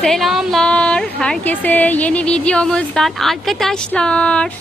Selamlar herkese yeni videomuzdan arkadaşlar.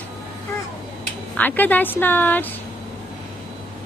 Arkadaşlar.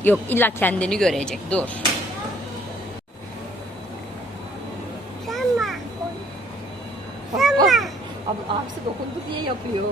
Yok illa kendini görecek dur. Bak, bak. Abi, abisi dokundu diye yapıyor.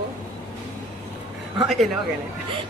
Gene o gene.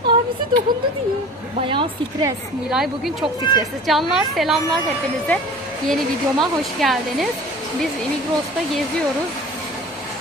Abisi dokundu diyor. Bayağı stres. Nilay bugün çok stresli. Canlar selamlar hepinize. Yeni videoma hoş geldiniz. Biz Migros'ta geziyoruz.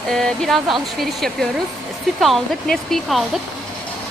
Ee, biraz da alışveriş yapıyoruz. Süt aldık, Nesquik aldık.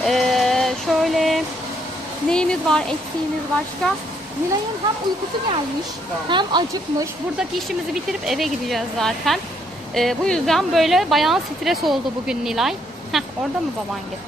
Ee, şöyle neyimiz var, eksiğimiz başka. Nilay'ın hem uykusu gelmiş hem acıkmış. Buradaki işimizi bitirip eve gideceğiz zaten. Ee, bu yüzden böyle bayağı stres oldu bugün Nilay. Heh, orada mı baban gel?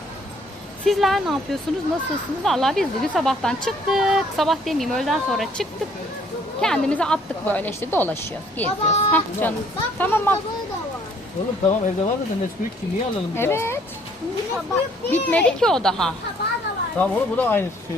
Sizler ne yapıyorsunuz? Nasılsınız? Vallahi biz bugün sabahtan çıktık. Sabah demeyeyim öğleden sonra çıktık. Kendimize attık böyle işte dolaşıyoruz, geziyoruz. Heh canım. Tamam bak. Oğlum tamam evde var da Nesquik ki niye alalım bir daha? Evet. Bitmedi ki o daha. Tamam oğlum bu da aynı şey.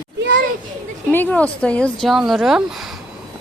Migros'tayız canlarım.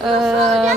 Ee,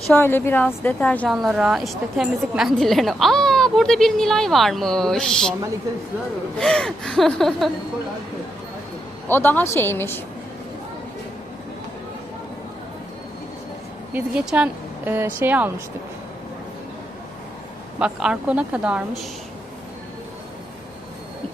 şöyle biraz deterjanlara, işte temizlik mendillerine. Aa burada bir Nilay varmış. O daha şeymiş. Biz geçen e, şeyi almıştık. Bak arko ne kadarmış?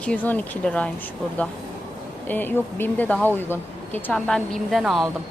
212 liraymış burada. E, yok BİM'de daha uygun. Geçen ben BİM'den aldım.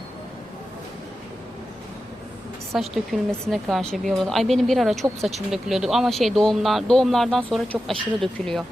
Saç dökülmesine karşı bir yol. Ay benim bir ara çok saçım dökülüyordu ama şey doğumlar doğumlardan sonra çok aşırı dökülüyor.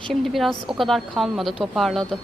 Şimdi biraz o kadar kalmadı, toparladı.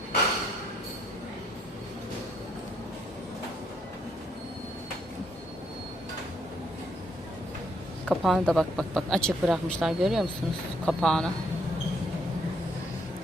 Kapağını da bak bak bak açık bırakmışlar görüyor musunuz kapağını?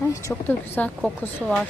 Ay çok da güzel kokusu var.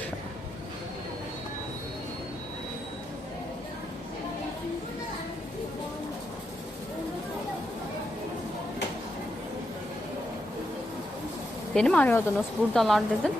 Beni mi arıyordunuz? Buradalar dedin.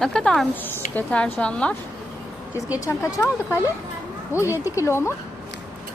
Ne kadarmış deterjanlar? Biz geçen kaç aldık Ali? Bu 7 kilo mu?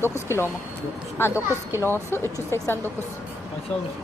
9 kilo mu? Ha 9 kilosu 389. Kaç almışsın?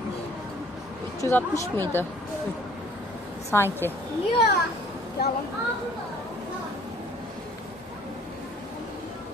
360 mıydı? Sanki.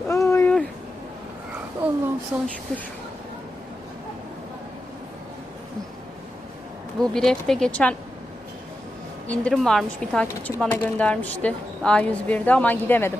Ay ay. Allah'ım sana şükür. Bu bir hafta geçen indirim varmış. Bir takipçim bana göndermişti. A101'de ama gidemedim.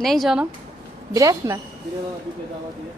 Ne canım? Bref mi?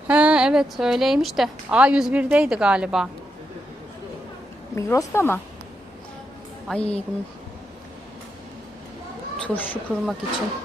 He evet öyleymiş de. A101'deydi galiba. Migros'ta mı? Ay bunu turşu kurmak için.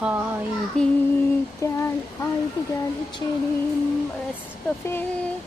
Haydi gel, haydi gel içelim Escafe.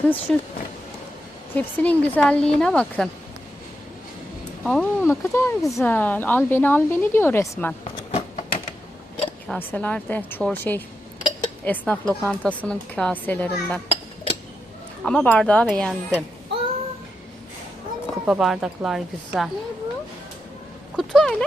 Kız şu tepsinin güzelliğine bakın. Oo ne kadar güzel. Al beni al beni diyor resmen. Kaseler de çoğu şey esnaf lokantasının kaselerinden. Ama bardağı beğendim. Kupa bardaklar güzel. Kutu öyle.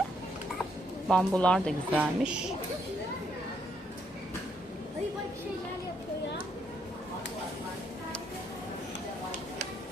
Bambular da güzelmiş.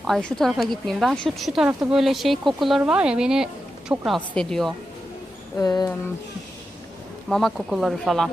Ay şu tarafa gitmeyeyim. Ben şu şu tarafta böyle şey kokuları var ya beni çok rahatsız ediyor. Ee, mama kokuları falan.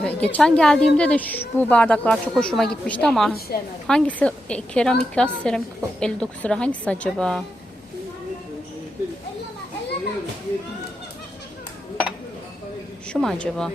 Evet, geçen geldiğimde de şu, bu bardaklar çok hoşuma gitmişti ama hangisi e, keramik seramik 59 lira hangisi acaba? Şu mu acaba?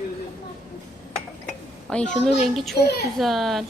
Ay şunun rengi çok güzel.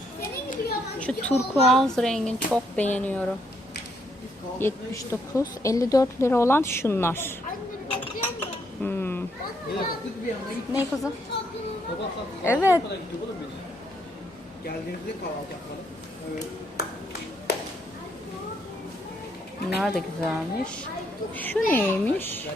Şu turkuaz rengini çok beğeniyorum. 79, 54 lira olan şunlar. Hmm. Ne kızım? Evet. Geldiğinizde kahvaltı yapalım. Bunlar da güzelmiş. Şu neymiş?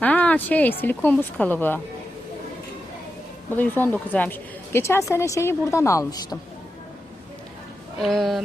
Ha şey silikon buz kalıbı. Bu da 119 vermiş. Geçen sene şeyi buradan almıştım. Ee,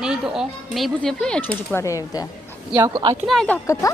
Neydi o? Meybuz yapıyor ya çocuklar evde. Ya Aytu nerede hakikaten?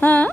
Ha?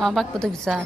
Aa bak bu da güzel.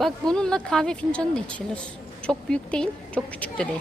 Bak bununla kahve fincanı da içilir. Çok büyük değil, çok küçük de değil.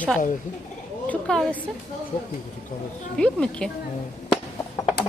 Ne Çay- kahvesi? Türk kahvesi. Çok büyük bir kahvesi. Büyük mü ki?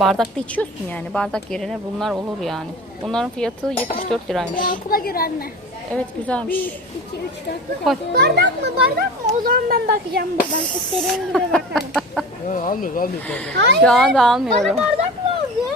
Bardakta içiyorsun yani. Bardak yerine bunlar olur yani. Bunların fiyatı 74 liraymış. Okula göre anne. Evet güzelmiş. 1, 2, 3, 4, Koy. 5, Bardak mı bardak mı? O zaman ben bakacağım buradan. İstediğim gibi bakarım. Ya almıyoruz almıyoruz. Şu anda almıyorum. bardak?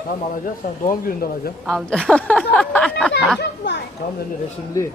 Tamam alacağız. Sen doğum gününde alacaksın. Alacağım. Çok var? Tam öyle resimli.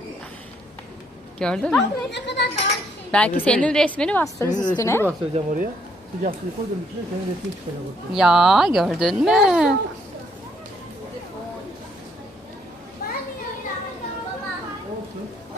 Gördün mü? Ne kadar daha şey. Belki senin resmini bastırırız Senin üstüne. resmini bastıracağım oraya. Sıcak suyu koydum içine senin resmini çıkacak oraya. Ya gördün mü?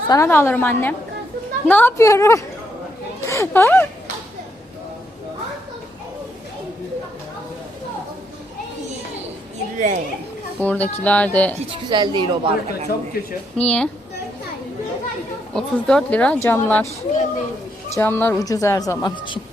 Sana da alırım annem. Ne yapıyorum? Ha? Buradakiler de Hiç güzel değil o bardak. Çabuk köşe. niye? 34 lira camlar. Camlar ucuz her zaman için.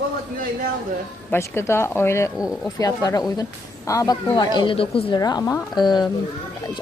Baba bak Nilay ne aldı? Başka da öyle o, o fiyatlara uygun. Aa bak bu var 59 lira ama e,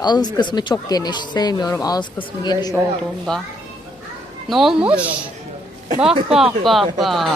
ağız kısmı çok geniş. Sevmiyorum ağız kısmı geniş olduğunda. Ne olmuş? Bak bak bak bak.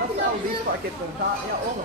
Nasıl aldı hiç fark etmedim. Ta, ya oğlum.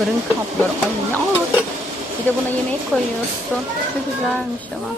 Fırın kapları. Ay ne ağır. Bir de buna yemek koyuyorsun. Çok güzelmiş ama.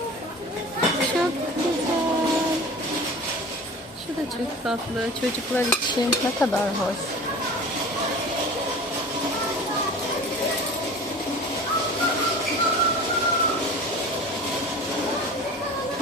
Çok güzel. Şu da çok tatlı. Çocuklar için ne kadar hoş.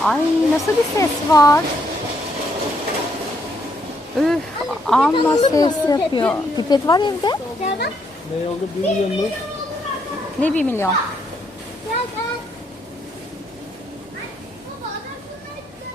Ay nasıl bir ses var. Üf, amma ses yapıyor. Pipet var evde. Ne oldu? Bir milyon mu? Ne bir milyon? Gel gel.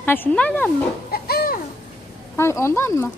Ha şunlardan mı? Ha ondan mı?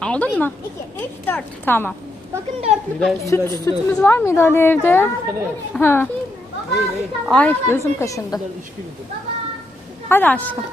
Aldın mı? 2, 3, 4. Tamam. Bakın dörtlü. Süt, sütümüz var mıydı Ali evde? Ha. Ay gözüm kaşındı. Hadi aşkım.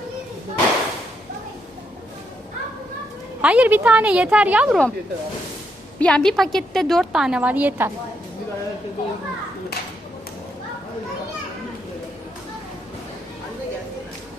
Hayır bir tane yeter yavrum. Yani bir pakette dört tane var yeter.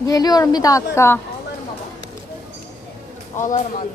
Geliyorum bir dakika. Ağlarım anne.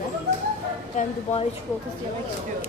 Ben Dubai çikolatası yemek istiyorum.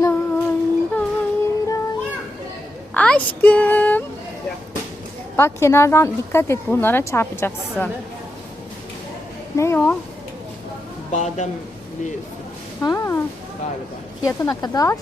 Lay, lay, lay. Aşkım. Bak kenardan dikkat et bunlara çarpacaksın. Ne o? Bademli Ha, galiba. fiyatı ne kadar?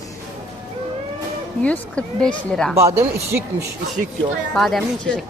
145 lira. Badem içecekmiş. İçecek yok. Bademli içecek.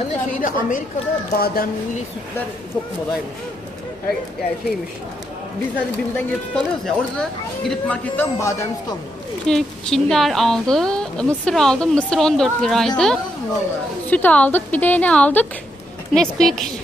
Anne şeyde Amerika'da bademli sütler çok modaymış. Her, yani şeymiş. Biz hani BİM'den gidip süt alıyoruz ya. Orada da gidip marketten bademli süt alıyoruz. Kinder aldı, mısır aldım. Mısır 14 liraydı. Vallahi. Süt aldık. Bir de ne aldık? Nesquik.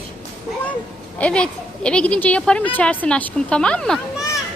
Evet. Eve gidince yaparım içersin aşkım tamam mı?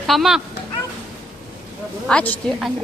Tamam. Aç diyor anne.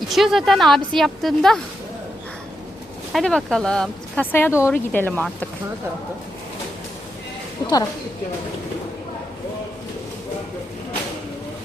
İçiyor zaten abisi yaptığında. Hadi bakalım. Kasaya doğru gidelim artık. Bu taraf.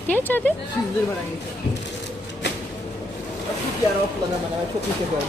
Geç hadi. Çizdirmeden geç. Çok yer kullanamam. Ben çok iyi yapıyorum.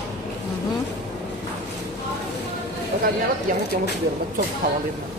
Bak anne yamuk yamuk gidiyorum. Bak çok havalıyım ben.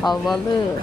Havalı.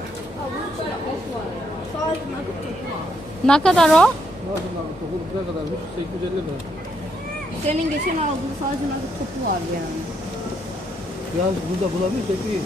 Ne kadar o? Ne kadarmış? 850 lira. Senin geçen aldığın sadece nugget topu var yani. Yalnız burada bulamıyorsak iyi.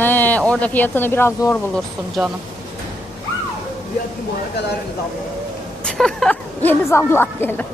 Ee, orada fiyatını biraz zor bulursun canım. Fiyat bu ara kadar zamlı. Yeni zamlar gelir.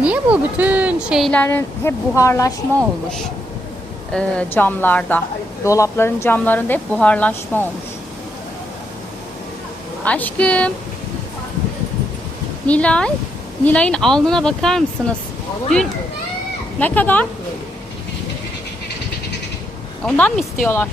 Niye bu bütün şeylerin hep buharlaşma olmuş ee, camlarda? Dolapların camlarında hep buharlaşma olmuş. Aşkım. Nilay. Nilay'ın alnına bakar mısınız? Dün ne kadar? Ondan mı istiyorlar?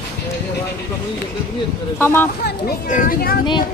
Tamam. Ne?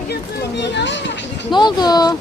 Ne oldu?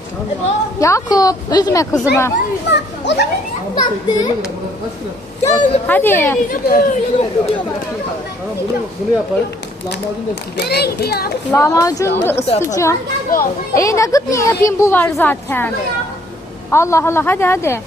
Yakup üzme kızımı. O da beni. Geldi. Hadi. Tamam bunu, bunu yaparız. Lahmacun da sıcak. Nereye gidiyor? Lahmacun da ısıtacağım. E nugget niye yapayım bu var zaten. Allah Allah hadi hadi.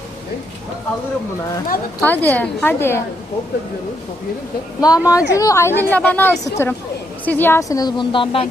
Alırım bunu ha. Hadi hadi. Çok da güzel olur. Çok yerim sen. Lahmacunu Aylin'le bana ısıtırım. Siz yersiniz bundan ben.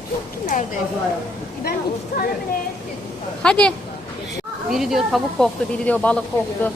Ben iki tane bile. Hadi. Biri diyor tavuk koktu, biri diyor balık koktu.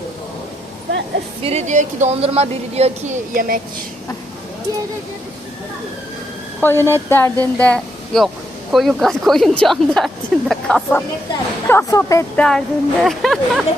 Biri diyor ki dondurma, biri diyor ki yemek. Koyun et derdinde yok. Koyun koyun can derdinde kasap. Kasap et derdinde. Abi.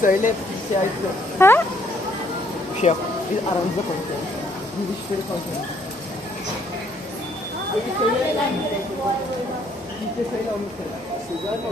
Söyle bir şey yok. ha? Bir şey yok. Biz aramızda konuşuyoruz. Biz işleri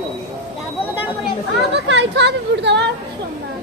konuşuyoruz. Ya bunu ben buraya... Aa bak Aytu abi burada varmış onlar.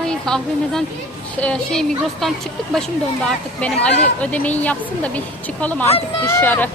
Ay AVM'den şey, şey Migros'tan çıktık başım döndü artık benim. Ali ödemeyi yapsın da bir çıkalım artık dışarı.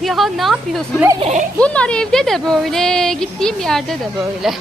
Ya ne yapıyorsun? Bunlar evde de böyle, gittiğim yerde de böyle.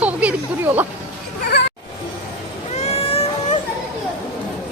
Kavga edip duruyorlar.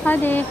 Hadi. Ne oldu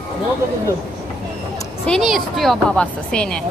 kızım? Seni istiyor babası seni.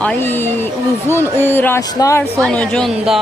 Ay uzun uğraşlar sonucunda.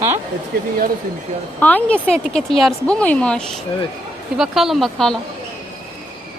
Ha? Etiketin yarısıymış yarısı. Hangisi etiketin yarısı bu muymuş? Evet. Bir bakalım bakalım.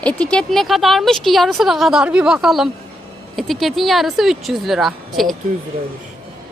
Etiket ne kadarmış ki yarısı ne kadar bir bakalım. Etiketin yarısı 300 lira. Şey 600 liraymış.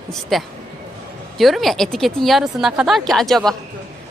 işte. Diyorum ya etiketin yarısı ne kadar ki acaba?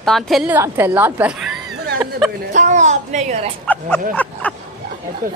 Dantelli dantelli Alper. Bu anne böyle. Tam abime göre.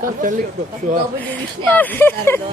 Tam senlik yok şu an.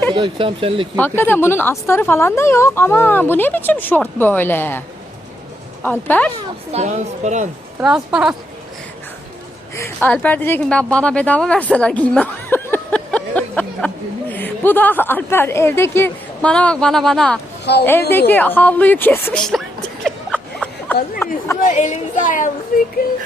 Bu da tam senlik. yırtık Hakikaten yırtık. bunun astarı falan da yok ama bu ne biçim şort böyle? Alper? Transparan. Transparan. Alper diyecek ki ben bana bedava verseler giymem. Bu da Alper evdeki bana bak bana bana. Havlu evdeki havluyu kesmişler. Hazır üstüne elimizi ayağımızı yıkıyoruz.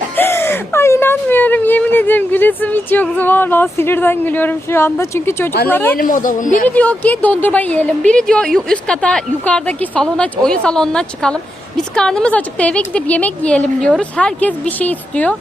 Ay inanmıyorum yemin ederim gülesim hiç yoktu vallahi sinirden gülüyorum şu anda. Çünkü çocuklara Anne yeni moda bunlar. biri diyor ki dondurma yiyelim. Biri diyor yu- üst kata yukarıdaki salona oyun salonuna çıkalım. Biz karnımız acıktı eve gidip yemek yiyelim diyoruz. Herkes bir şey istiyor.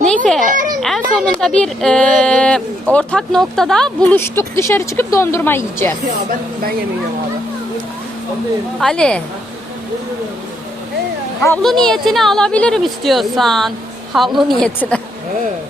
Neyse en sonunda bir e, ortak noktada buluştuk. Dışarı çıkıp dondurma yiyeceğiz. Ya ben ben yemeyeceğim abi. Ali havlu niyetini alabilirim istiyorsan havlu niyetine He.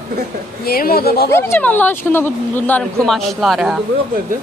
Yeni moda baba. ne biçim Allah aşkına bu bunların kumaşları Dondurma yok mu evde?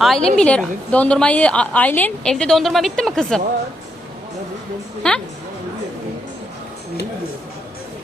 Aylin bilir. Dondurmayı A- Aylin evde dondurma bitti mi kızım? Ha?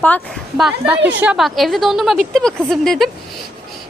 Bak bak bakışa bak. Evde dondurma bitti mi kızım dedim.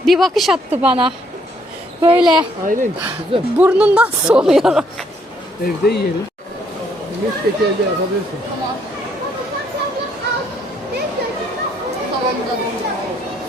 Bir bakış attı bana. Böyle Aylin kızım burnundan soluyarak. evde yiyelim. Mis şekerli yapabilirsin. Tamam da dondurma.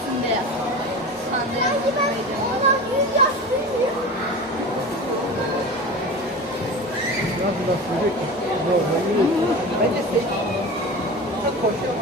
Şimdi yap. Sen de. Nasıl nasıl yiyecek? Normal yiyecek. Bence şey. Çok koşuyor.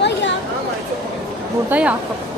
Bayağı. Burada Yakup.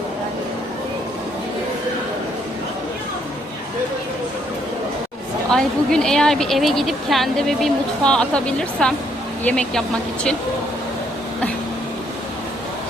Ay bugün eğer bir eve gidip kendimi bir mutfağa atabilirsem yemek yapmak için.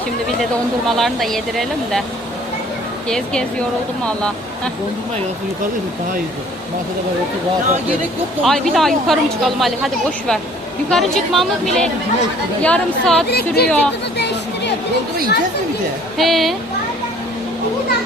Şimdi bir de dondurmalarını da yedirelim de. Gez gez yoruldum valla. Dondurma yarısı yukarıdaydı daha iyiydi. Masada var otur Ya rahat gerek yok. Ay bir daha yukarı mı çıkalım Ali? Hadi boş ver. Yukarı çıkmamız bile yarım saat sürüyor. Dondurma yiyeceğiz mi bir de? He. Buradan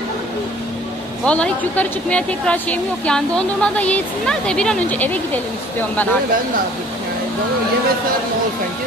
Vallahi hiç yukarı çıkmaya tekrar şeyim yok yani. Dondurma da yesinler de bir an önce eve gidelim istiyorum ben artık. ben de artık yani. Dondurma yemeseler ne olur sanki?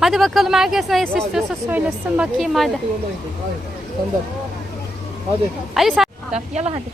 Hadi bakalım herkes ne istiyorsa söylesin bakayım hadi. Standart. Hadi. Ali sen yala hadi.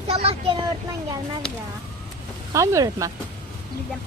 İnşallah yeni öğretmen gelmez ya. Hangi öğretmen? Bizim.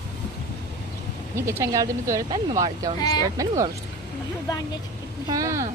Niye geçen geldiğimiz öğretmen mi var görmüştük? He. Öğretmeni mi görmüştük? Şuradan geçip gitmiş. Ha.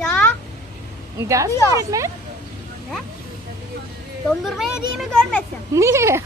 Ya. Gelsin Yok. öğretmen. Ne? Dondurma yediğimi görmesin. Niye?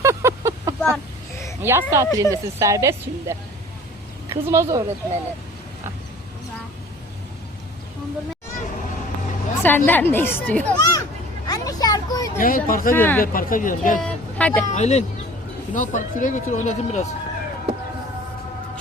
Bak. Yaz tatilindesin serbest şimdi. Kızmaz öğretmeni. Dondurma. Senden ne istiyor? Anne şarkı uydurdum. Gel parka gidelim Ha. gel parka gidelim gel. Hadi. Aylin. Şunu al park şuraya götür oynatın biraz.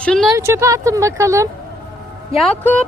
Şunları çöpe attın bakalım. Yakup.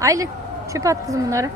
Aylin çöpe at kızım bunları.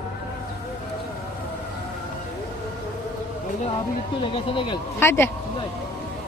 Aylin abi gitti öyle gel sen de gel. Hadi.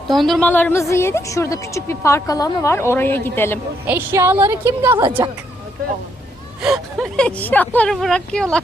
Dondurmalarımızı yedik. Şurada küçük bir park alanı var. Oraya gidelim. Eşyaları kim alacak? Eşyaları bırakıyorlar.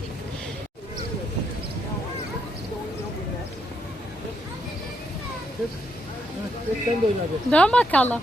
De. Dön bakalım.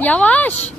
Yavaş.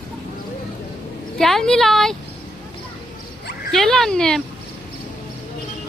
Gel Nilay. Gel annem.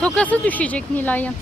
Tokası düşecek Nilay'ın.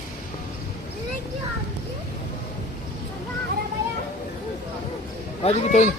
Hadi git oyna.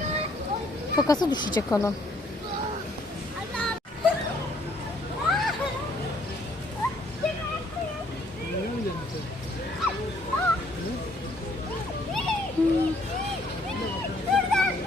Tokası düşecek onun.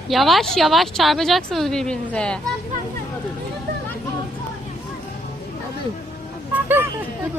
Yavaş yavaş çarpacaksınız birbirinize.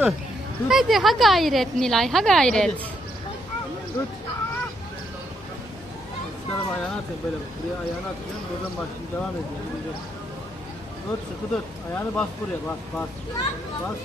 Hadi. Hadi ha gayret Nilay ha gayret. Tut. Şu tarafa ayağını atayım böyle. Buraya ayağını atacağım. Buradan başlayayım. Devam edeyim. Tut sıkı tut. Ayağını bas buraya. Bas bas. Bas.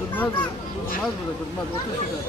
Durmaz burada. Durmaz burada. Durmaz. Otur şurada.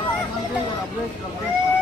Aman gel. Ablaya çık.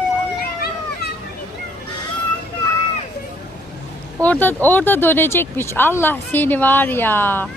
Orada orada dönecekmiş. Allah seni var ya.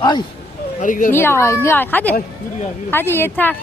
Ay. Hadi gidelim. Nilay Nilay hadi. Hadi. Ay yürü ya yürü. Hadi yeter.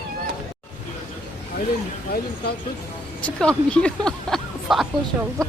Aylin, Aylin kalk. Çıkamıyor. Sarhoş oldu.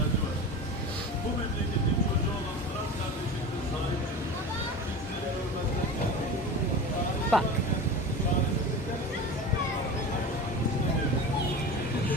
Bak.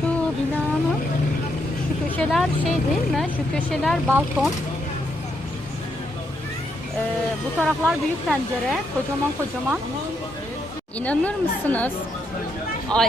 Şu binanın köşeler şey değil mi? Şu köşeler balkon. Ee, bu taraflar büyük pencere. Kocaman kocaman. İnanır mısınız?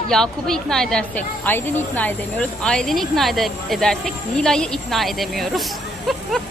Yakup'u ikna edersek Aylin'i ikna edemiyoruz. Aylin'i ikna ede- edersek Nilay'ı ikna edemiyoruz.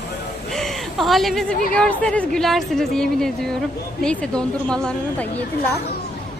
Halimizi bir görseniz gülersiniz yemin ediyorum. Neyse dondurmalarını da yediler.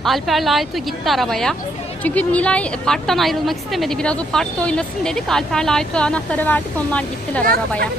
Alper'le Aytu gitti arabaya. Çünkü Nilay parktan ayrılmak istemedi. Biraz o parkta oynasın dedik. Alper'le Aytu anahtarı verdik. Onlar gittiler arabaya.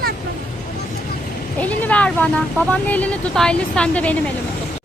Elini ver bana. Babanın elini tut. Aylin sen de benim elimi tut.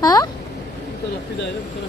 Ha?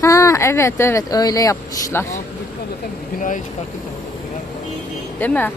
Ha evet evet öyle yapmışlar. Altındakiler zaten binayı çıkartır. Bina. Değil mi?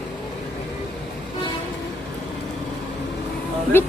Bit.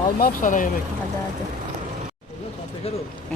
Almam sana yemek. Hadi hadi.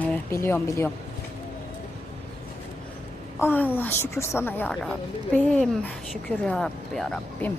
Evet biliyorum biliyorum. Allah şükür sana ya Rabbim. Şükür ya Rabbi ya Rabbim.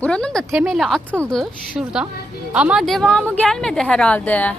Buranın da temeli atıldı şurada. Ama devamı gelmedi herhalde.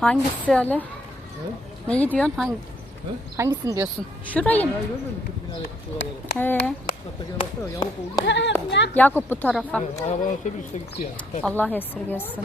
Hangisi Ali? Neyi diyorsun? Hangi, He? hangisini diyorsun? Şurayı mı? He. Yakup bu tarafa. Arabanın öteki üstte gitti yani. Allah esirgesin.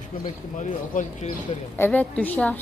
düşmemek ihtimali yok. Ufacık şey düşer yani. Evet düşer.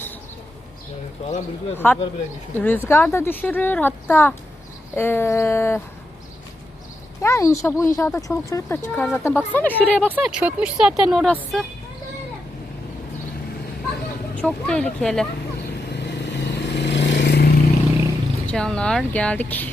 Yani bir rüzgar, Hat- rüzgar bile düşür. Rüzgar da düşürür. Hatta eee yani inşa bu inşaata çoluk çocuk da çıkar zaten. Baksana şuraya baksana çökmüş zaten orası. Çok tehlikeli. Canlar geldik.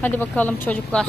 Hadi bakalım çocuklar.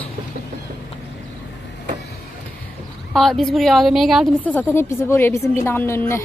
Aa, biz buraya AVM'ye geldiğimizde zaten hep bizi buraya bizim binanın önüne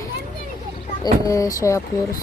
eee, şey yapıyoruz.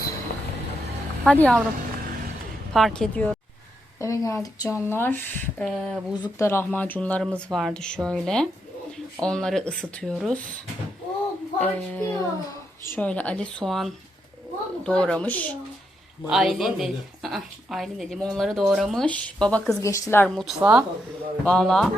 Hadi yavrum. Park ediyorum. Eve geldik canlar. Ee, buzlukta lahmacunlarımız vardı şöyle. Onları ısıtıyoruz. başlıyor. Şöyle Ali soğan doğramış. Aylin de, Aylin de limonları doğramış. Baba kız geçtiler mutfağa. Valla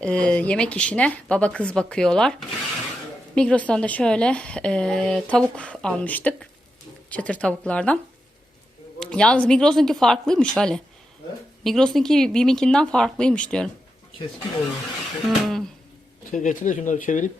e, yemek işine baba kız bakıyorlar. Migros'tan da şöyle e, tavuk almıştık. Çıtır tavuklardan. Yalnız Migros'unki farklıymış Ali. Migros'unki BİM'inkinden farklıymış diyorum. Keskin oluyor. Şey, getir de şunları çevirip.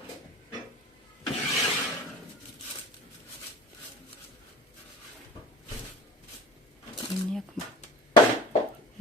Elini yakma.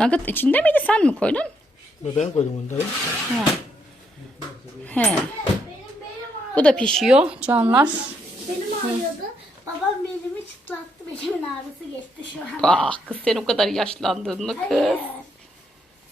Nugget içinde miydi sen mi koydun? Ben koydum onları. Ha. He. Bu da pişiyor canlar. Benim ağrıyordu. Babam belimi çıtlattı. Belimin ağrısı geçti şu an. Ah kız sen o kadar yaşlandın mı kız? Hayır.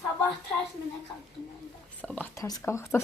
Sabah ters mi ne kalktım onda. Sabah ters kalktın.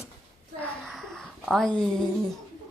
Ay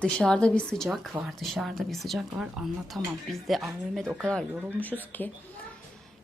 dışarıda bir sıcak var. Dışarıda bir sıcak var. Anlatamam. Biz de AVM'de o kadar yorulmuşuz ki.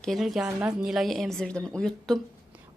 Gelir gelmez Nilay'ı emzirdim, uyuttum.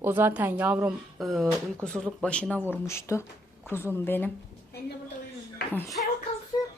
O zaten yavrum e, uykusuzluk başına vurmuştu. Kuzum benim. Ben de burada.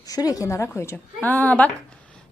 Şuraya kenara koyacağım. Ha bak.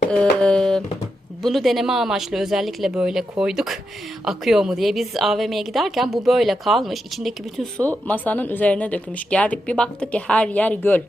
Ee, bunu deneme amaçlı özellikle böyle koyduk. Akıyor mu diye. Biz AVM'ye giderken bu böyle kalmış. İçindeki bütün su masanın üzerine dökülmüş. Geldik bir baktık ki her yer göl.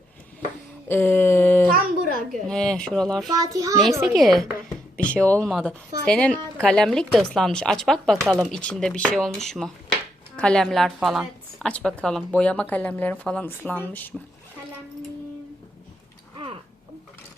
Ee, Tam bura gör. ne şuralar. Fatiha Neyse ki geldi. Bir şey olmadı. Senin kalemlik de ıslanmış. Aç bak bakalım içinde bir şey olmuş mu? Kalemler falan. Aç bakalım. Boyama kalemlerin falan ıslanmış mı? Kalem.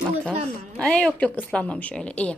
Bakalım. ıslanmamış. Ay yok yok ıslanmamış öyle iyi.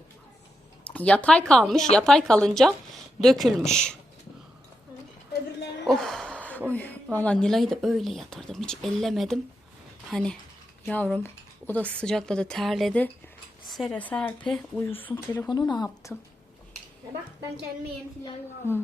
Yatay kalmış. Yatay kalınca dökülmüş. Of. Oy. Valla Nilay'ı da öyle yatırdım. Hiç ellemedim. Hani yavrum o da sıcakladı terledi. Sere serpe uyusun. Telefonu ne yaptım? Bak ben kendime yeni aldım.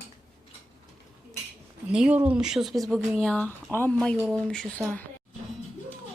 Ne yorulmuşuz biz bugün ya. Amma yorulmuşuz ha.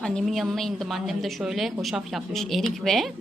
Annemin yanına indim. Annem de şöyle hoşaf yapmış. Erik ve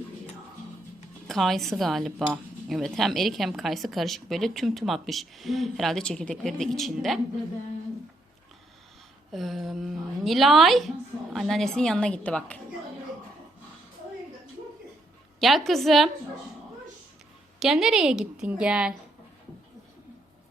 kayısı galiba. Evet hem erik hem kayısı karışık böyle tüm tüm atmış. Herhalde çekirdekleri de içinde. Ee, Nilay anneannesinin yanına gitti bak. Gel kızım. Gel nereye gittin gel.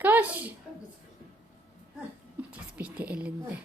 Koş. Tesbih de elinde.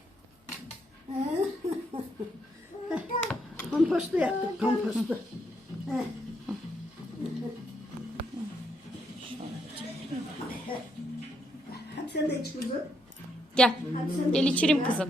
Kompostu yaptık, kompostu. Sen de iç kızım. Gel. Gel içirim kızım.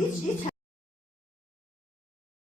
İç, iç.